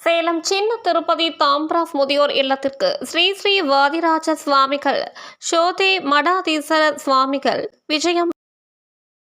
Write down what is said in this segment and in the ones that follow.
சேலம் சின்ன திருப்பதி தாம்பராஃப் முதியோர் இல்லத்திற்கு ஸ்ரீ ஸ்ரீ வாதிராஜ சுவாமிகள் ஷோதே மடாதீசர சுவாமிகள் விஜயம்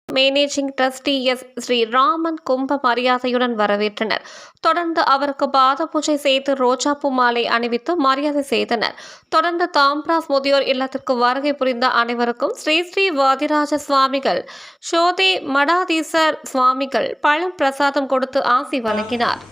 managing trustee S Sri Raman கும்ப மரியாதையுடன் வரவேற்றனர். தொடர்ந்து அவருக்கு பாத பூஜை செய்து ரோஜாப்பூ மாலை அணிவித்து மரியாதை செய்தனர். தொடர்ந்து தாம்பராஸ் முதியோர் இல்லத்திற்கு வருகை புரிந்த அனைவருக்கும் ஸ்ரீ ஸ்ரீ வாதிராஜ சுவாமிகள் ஷோதே மடாதீசர் சுவாமிகள் பழம் பிரசாதம் கொடுத்து ஆசி வழங்கினார்.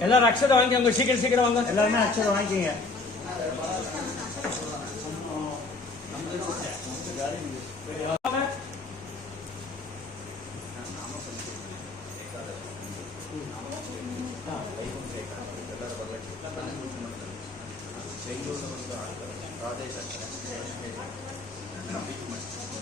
எல்லாரும் அக்ஷதை வாங்கிக்கோங்க சீக்கிரம் சீக்கிரம் வாங்க எல்லாருமே அக்ஷரம் வாங்கிக்கோங்க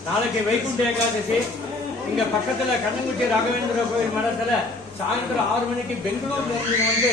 நாளைக்கு வைகுண்ட ஏகாதசி இங்க பக்கத்துல கண்ணங்குச்சி ராகவேந்திர கோயில் மடத்துல சாயந்தரம் ஆறு மணிக்கு பெங்களூர்ல இருந்து வந்து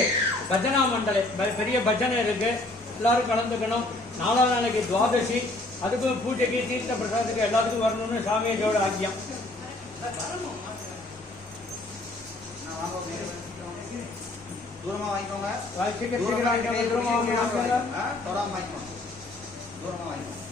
பஜனா மண்டலை பெரிய பஜனை இருக்கு. எல்லாரும் கலந்துக்கணும். நாலாவது நாளைக்கு துவாதசி. அதுக்கும் பூஜைக்கு தீர்த்த பிரசாதத்துக்கு எல்லாத்துக்கும் வரணும்னு சாமியோட ஆக்கியம். தூரமா வாங்கிக்கோங்க. தூரமா வாங்கிக்கோங்க.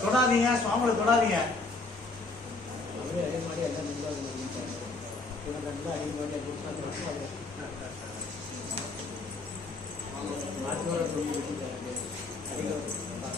தொடாதீங்க சுவாமிகளை தொடாதீங்க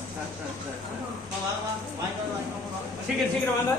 வாங்க, வாங்க, வாங்க. வாங்கிக்கோங்க, வாங்கிக்கோங்க, வாங்க. சீக்கிரம் சீக்கிரம் வாங்க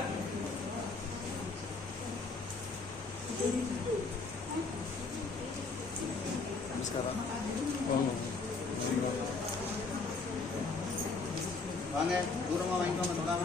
வாங்க தூரமா வாங்கிக்கோங்க தொடாம.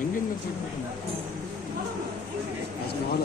எங்கெங்க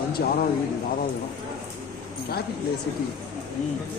அஞ்சு ஆறாவது வீடு ஆறாவது இடம். டிராஃபிக் பிளேஸ் சிட்டி நீங்களும்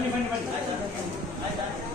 బండి బండి బండి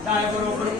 దాని ఒకరు ఒకరు